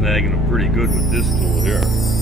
snagging them pretty good with this tool here.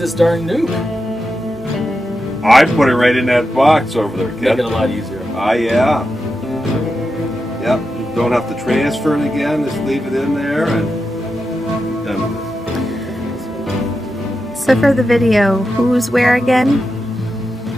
This darn nuc. I put it right in that box over there, Make it a Ken. lot easier. Ah, yeah. Yep, don't have to transfer it again, just leave it in there and done with So for the video, who's where again?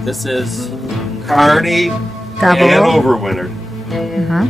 This is it. Carni and Double. Overwinter. Uh-huh.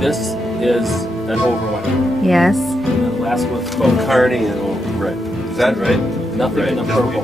this is an overwinter. Yes. And the last one's both. Carni and Over, right. Is that right? Nothing Right, in the just purple.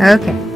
Right. Okay.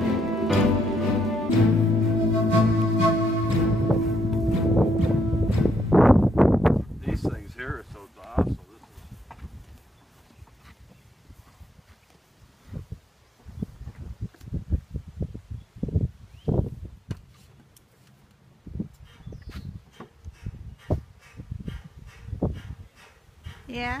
Yeah.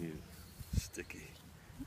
you sticky.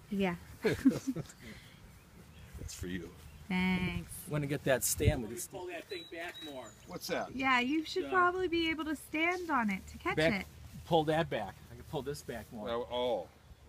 Yeah. That's for you. Thanks. Want to get that stand? We just Pull that thing back more. What's that? Yeah, you should Yeah. probably be able to stand on it to catch Back- it. pull that back. I can pull this back more. Well, oh,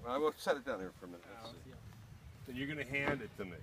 I will set it down here for a minute. Uh, yeah. Then you're gonna hand it to me.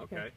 Okay. Okay.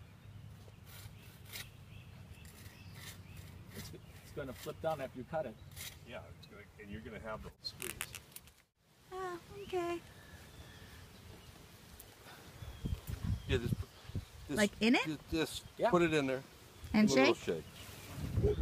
It's, it's going to flip down after you cut it. Yeah, it's gonna, and you're gonna have the squeeze. Oh, okay. Yeah, just, just Like in it? Just, just Yeah. put it in there. And Give it a shake? little shake.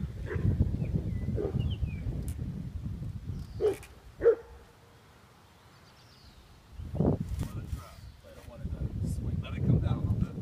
Let it come down a little bit.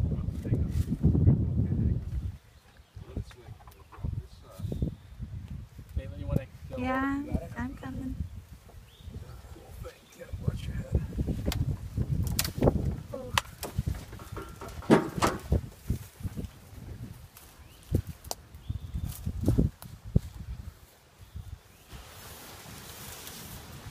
Hang on. Let it swing. Drop this side. Caitlin, you want to go Yeah, over? You got it? I'm coming. Yeah, watch your head.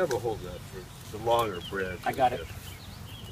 Grab a hold that for the longer branch. I got it.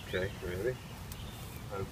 Okay, ready? Uh,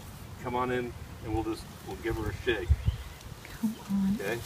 come on in and we'll just, we'll give her a shake, Come on. okay?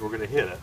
We're gonna hit it.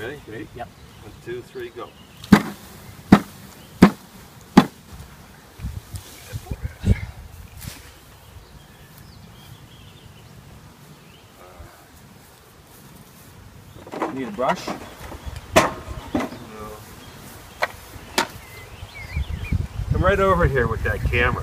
Ready? Ready? Yep. One, two, three, go. Need a brush? Come right over here with that camera.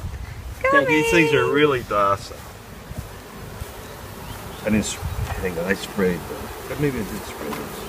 These things are really docile. I didn't, s- hang on, I sprayed them. But Maybe I did spray those.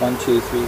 One, two, three.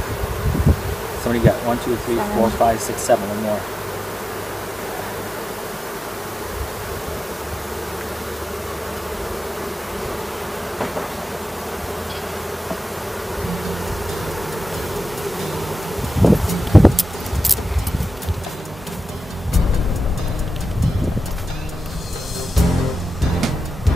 Somebody got one, two, three, four, Seven. five, six, seven. More.